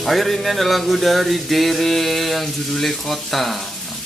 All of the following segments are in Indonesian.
Akhir ini ada lagu dari Dere yang judulnya Kota.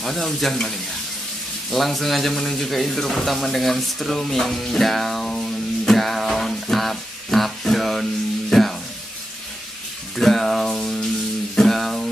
Ada hujan paling ya. Langsung aja menuju ke intro pertama dengan strumming down, down, up, up, down, down, down, down,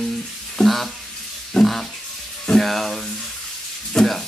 up, up, down, down.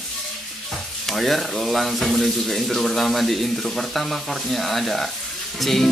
Oyer langsung menuju ke intro pertama di intro pertama chordnya ada C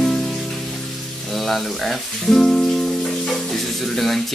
lalu F disusul dengan C.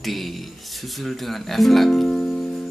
Disusul dengan F lagi.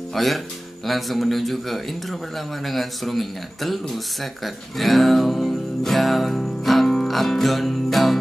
Oyer langsung menuju ke intro pertama dengan strummingnya telu second down down up up down down.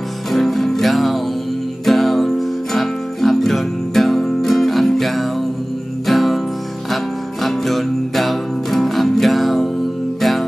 Down down up up down down. Up down down up up down down. Up down down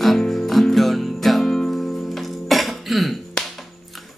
up up down down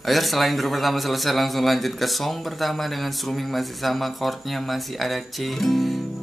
Akhir setelah intro pertama selesai langsung lanjut ke song pertama dengan strumming masih sama chordnya masih ada C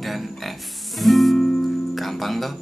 dan F. Gampang toh?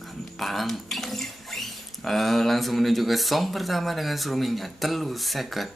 Gampang. Eh, langsung menuju ke song pertama dengan strummingnya telu second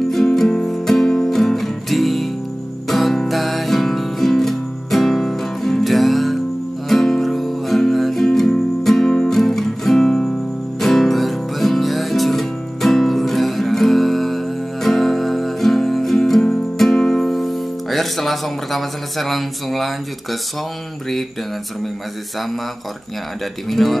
Akhir setelah song pertama selesai langsung lanjut ke song break dengan strumming masih sama chordnya ada di minor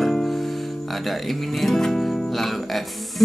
ada E minor lalu F.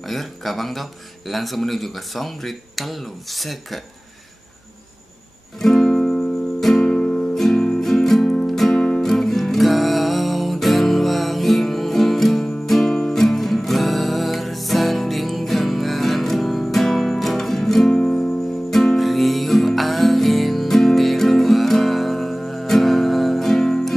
Akhir gampang toh? Langsung menuju ke song break telu second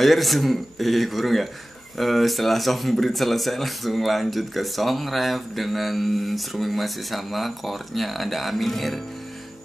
Akhir sem eh kurung ya. Eh, setelah song selesai langsung lanjut ke song ref dengan strumming masih sama chordnya. Ada A minor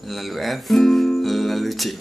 lalu F lalu C.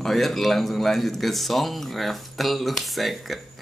Oh ya langsung lanjut ke song ref telu second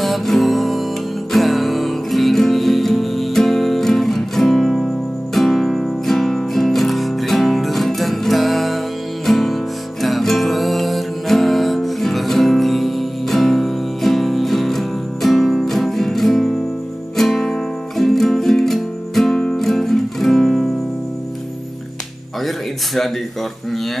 Akhir itu tadi chordnya.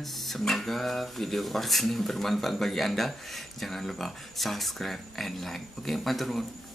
Semoga video chord ini bermanfaat bagi anda. Jangan lupa subscribe and like. Oke, matur nuwun.